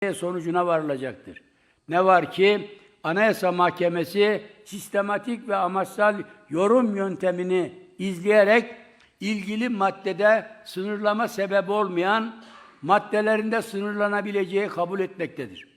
sonucuna varılacaktır. Ne var ki Anayasa Mahkemesi sistematik ve amaçsal yorum yöntemini izleyerek ilgili maddede sınırlama sebebi olmayan maddelerinde sınırlanabileceği kabul etmektedir.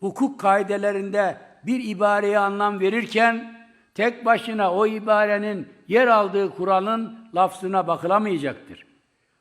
Hukuk kaidelerinde bir ibareye anlam verirken tek başına o ibarenin yer aldığı kuralın lafzına bakılamayacaktır.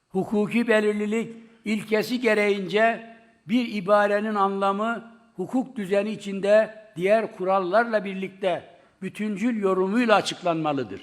Hukuki belirlilik ilkesi gereğince bir ibarenin anlamı hukuk düzeni içinde diğer kurallarla birlikte bütüncül yorumuyla açıklanmalıdır.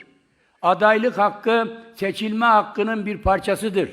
Adaylık hakkı seçilme hakkının bir parçasıdır.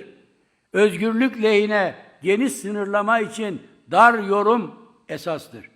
Özgürlük lehine geniş sınırlama için dar yorum esastır.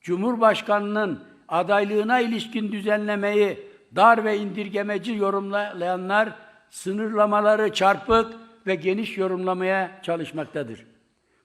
Cumhurbaşkanının adaylığına ilişkin düzenlemeyi dar ve indirgemeci yorumlayanlar sınırlamaları çarpık ve geniş yorumlamaya çalışmaktadır.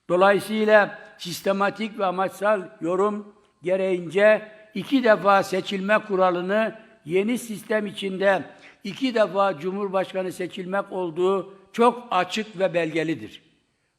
Dolayısıyla sistematik ve amaçsal yorum gereğince iki defa seçilme kuralını yeni sistem içinde iki defa Cumhurbaşkanı seçilmek olduğu çok açık ve belgelidir.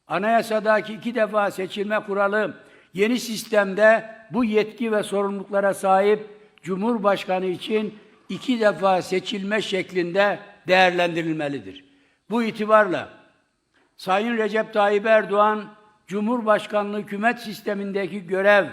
Anayasadaki iki defa seçilme kuralı yeni sistemde bu yetki ve sorumluluklara sahip Cumhurbaşkanı için iki defa seçilme şeklinde değerlendirilmelidir. Bu itibarla Sayın Recep Tayyip Erdoğan Cumhurbaşkanlığı hükümet sistemindeki görev,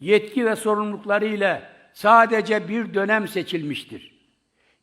yetki ve sorumlulukları ile sadece bir dönem seçilmiştir.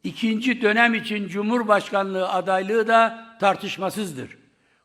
İkinci dönem için Cumhurbaşkanlığı adaylığı da tartışmasızdır.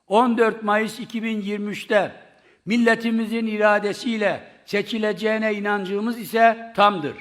14 Mayıs 2023'te milletimizin iradesiyle seçileceğine inancımız ise tamdır.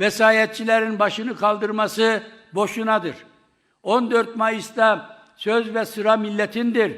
Vesayetçilerin başını kaldırması boşunadır. 14 Mayıs'ta söz ve sıra milletindir.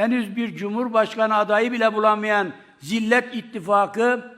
Henüz bir cumhurbaşkanı adayı bile bulamayan Zillet İttifakı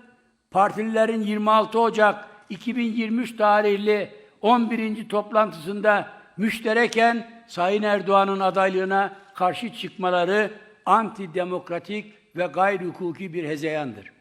partililerin 26 Ocak 2023 tarihli 11. toplantısında müştereken Sayın Erdoğan'ın adaylığına karşı çıkmaları antidemokratik ve gayri hukuki bir hezeyandır.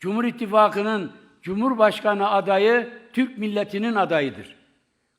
Cumhur İttifakı'nın Cumhurbaşkanı adayı Türk milletinin adayıdır.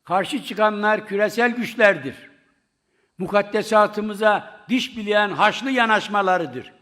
Karşı çıkanlar küresel güçlerdir. Mukaddesatımıza diş bileyen haçlı yanaşmalarıdır.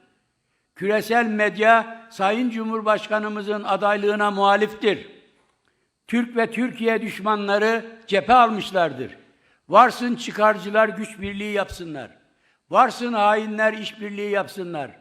Küresel medya Sayın Cumhurbaşkanımızın adaylığına muhaliftir. Türk ve Türkiye düşmanları cephe almışlardır. Varsın çıkarcılar güç birliği yapsınlar. Varsın hainler işbirliği yapsınlar.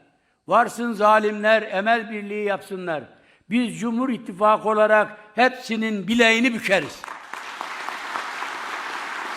Varsın zalimler emel birliği yapsınlar. Biz Cumhur İttifakı olarak hepsinin bileğini bükeriz.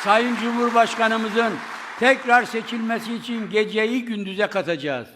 Sayın Cumhurbaşkanımızın tekrar seçilmesi için geceyi gündüze katacağız.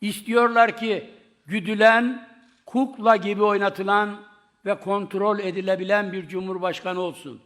İstiyorlar ki güdülen, kukla gibi oynatılan ve kontrol edilebilen bir cumhurbaşkanı olsun.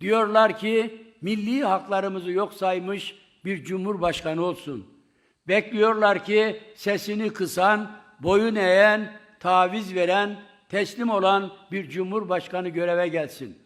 Diyorlar ki milli haklarımızı yok saymış bir cumhurbaşkanı olsun. Bekliyorlar ki sesini kısan, boyun eğen, taviz veren, teslim olan bir cumhurbaşkanı göreve gelsin.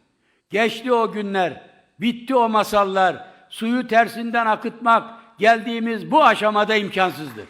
Geçti o günler, bitti o masallar. Suyu tersinden akıtmak geldiğimiz bu aşamada imkansızdır.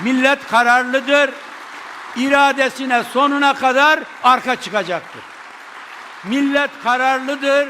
Millet kararlıdır. iradesine sonuna kadar arka çıkacaktır. Millet kararlıdır.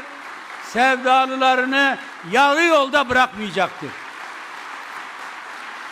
Sevdalılarını yarı yolda bırakmayacaktır.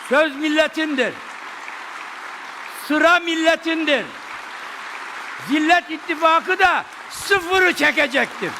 Söz milletindir. Sıra milletindir. Zillet ittifakı da sıfırı çekecektir.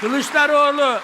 Kılıçdaroğlu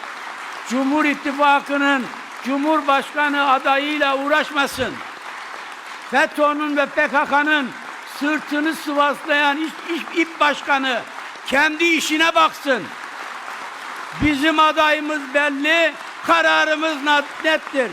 Cumhur İttifakı'nın Cumhurbaşkanı adayıyla uğraşmasın. FETÖ'nün ve PKK'nın sırtını sıvaslayan iş, iş, ip başkanı kendi işine baksın. Bizim adayımız belli, kararımız nettir.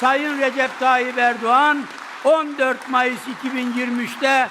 Sayın Recep Tayyip Erdoğan 14 Mayıs 2023'te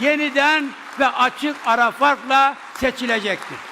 yeniden ve açık ara farkla seçilecektir.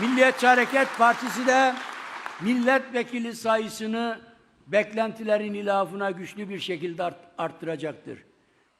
Milliyetçi Hareket Partisi de milletvekili sayısını beklentilerin ilafına güçlü bir şekilde art- arttıracaktır.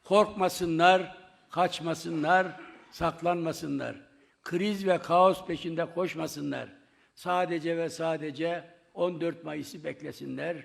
Korkmasınlar, kaçmasınlar, saklanmasınlar. Kriz ve kaos peşinde koşmasınlar. Sadece ve sadece 14 Mayıs'ı beklesinler.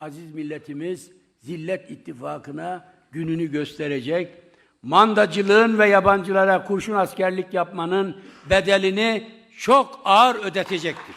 Aziz milletimiz Zillet İttifakı'na gününü gösterecek. Mandacılığın ve yabancılara kurşun askerlik yapmanın bedelini çok ağır ödetecektir.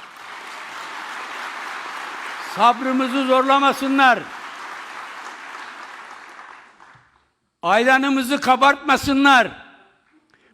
Sabrımızı zorlamasınlar. Ayranımızı kabartmasınlar.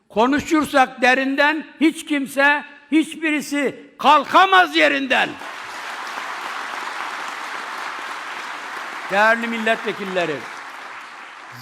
Konuşursak derinden hiç kimse, hiçbirisi kalkamaz yerinden. Değerli milletvekilleri,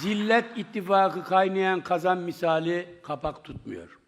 zillet ittifakı kaynayan kazan misali kapak tutmuyor.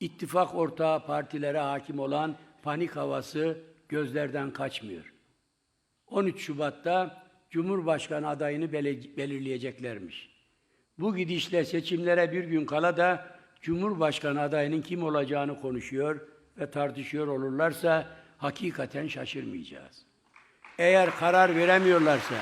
İttifak ortağı partilere hakim olan panik havası gözlerden kaçmıyor. 13 Şubat'ta Cumhurbaşkanı adayını belirleyeceklermiş. Bu gidişle seçimlere bir gün kala da Cumhurbaşkanı adayının kim olacağını konuşuyor ve tartışıyor olurlarsa hakikaten şaşırmayacağız. Eğer karar veremiyorlarsa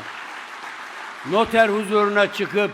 noter huzuruna çıkıp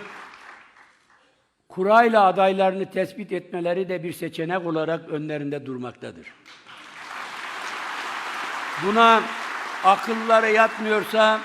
kurayla adaylarını tespit etmeleri de bir seçenek olarak önlerinde durmaktadır. Buna akılları yatmıyorsa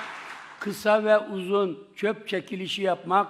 kısa ve uzun çöp çekilişi yapmak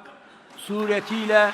suretiyle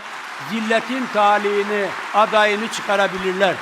zilletin talihini, adayını çıkarabilirler.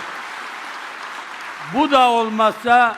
Bu da olmazsa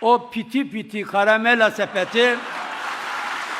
o piti piti karamela sepeti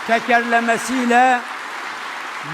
tekerlemesiyle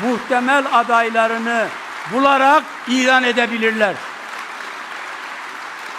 muhtemel adaylarını bularak ilan edebilirler.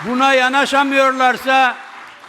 Buna yanaşamıyorlarsa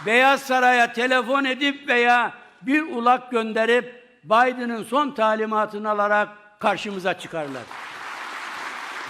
Beyaz Saray'a telefon edip veya bir ulak gönderip Biden'ın son talimatını alarak karşımıza çıkarlar.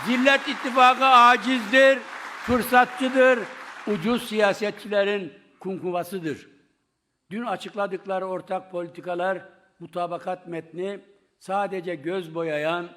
Zillet ittifakı acizdir, fırsatçıdır, ucuz siyasetçilerin kumkuvasıdır. Dün açıkladıkları ortak politikalar, mutabakat metni sadece göz boyayan,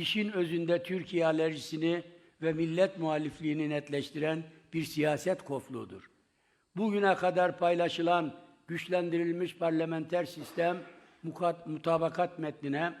işin özünde Türkiye alerjisini ve millet muhalifliğini netleştiren bir siyaset kofluğudur. Bugüne kadar paylaşılan güçlendirilmiş parlamenter sistem mutabakat metnine,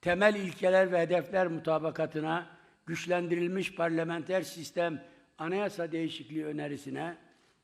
temel ilkeler ve hedefler mutabakatına, güçlendirilmiş parlamenter sistem anayasa değişikliği önerisine,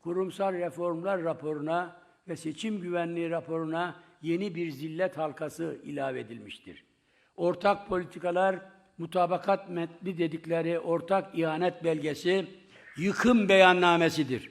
kurumsal reformlar raporuna ve seçim güvenliği raporuna yeni bir zillet halkası ilave edilmiştir. Ortak politikalar mutabakat metni dedikleri ortak ihanet belgesi yıkım beyannamesidir.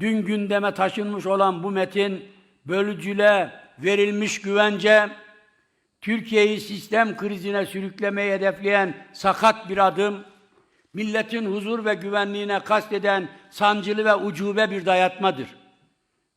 Dün gündeme taşınmış olan bu metin bölücüle verilmiş güvence Türkiye'yi sistem krizine sürüklemeyi hedefleyen sakat bir adım, milletin huzur ve güvenliğine kasteden sancılı ve ucube bir dayatmadır.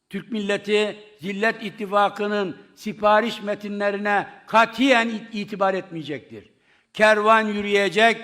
Türk milleti Zillet İttifakı'nın sipariş metinlerine katiyen it- itibar etmeyecektir. Kervan yürüyecek,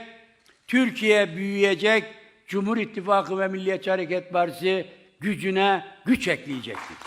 Türkiye büyüyecek, Cumhur İttifakı ve Milliyetçi Hareket Partisi gücüne güç ekleyecektir.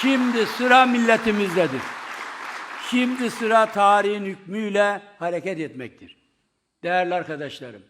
Şimdi sıra milletimizdedir. Şimdi sıra tarihin hükmüyle hareket etmektir. Değerli arkadaşlarım,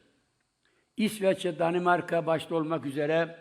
İsveç ve Danimarka başta olmak üzere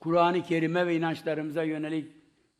Kur'an-ı Kerim'e ve inançlarımıza yönelik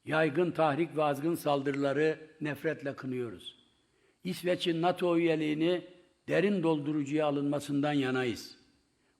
yaygın tahrik ve azgın saldırıları nefretle kınıyoruz. İsveç'in NATO üyeliğini derin doldurucuya alınmasından yanayız.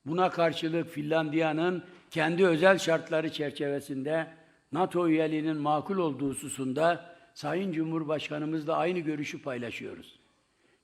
Buna karşılık Finlandiya'nın kendi özel şartları çerçevesinde NATO üyeliğinin makul olduğu hususunda Sayın Cumhurbaşkanımızla aynı görüşü paylaşıyoruz.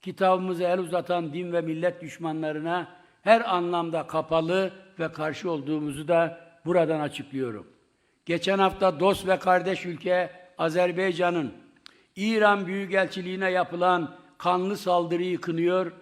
Kitabımıza el uzatan din ve millet düşmanlarına her anlamda kapalı ve karşı olduğumuzu da buradan açıklıyorum. Geçen hafta dost ve kardeş ülke Azerbaycan'ın İran Büyükelçiliğine yapılan kanlı saldırıyı kınıyor,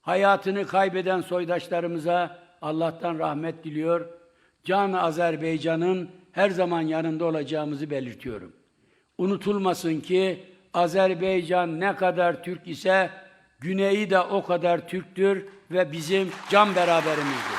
hayatını kaybeden soydaşlarımıza Allah'tan rahmet diliyor, can Azerbaycan'ın her zaman yanında olacağımızı belirtiyorum. Unutulmasın ki Azerbaycan ne kadar Türk ise güneyi de o kadar Türktür ve bizim can beraberimizdir.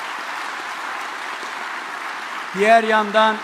Diğer yandan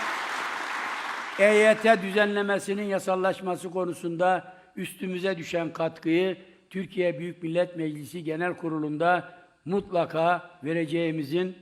EYT düzenlemesinin yasallaşması konusunda üstümüze düşen katkıyı Türkiye Büyük Millet Meclisi Genel Kurulu'nda mutlaka vereceğimizin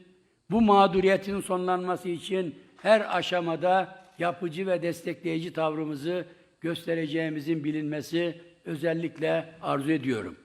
bu mağduriyetin sonlanması için her aşamada yapıcı ve destekleyici tavrımızı göstereceğimizin bilinmesi özellikle arzu ediyorum.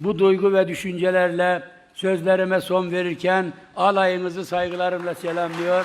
Bu duygu ve düşüncelerle sözlerime son verirken alayınızı saygılarımla selamlıyor.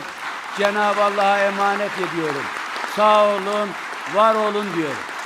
Cenab-ı Allah'a emanet ediyorum. Sağ olun, var olun diyorum.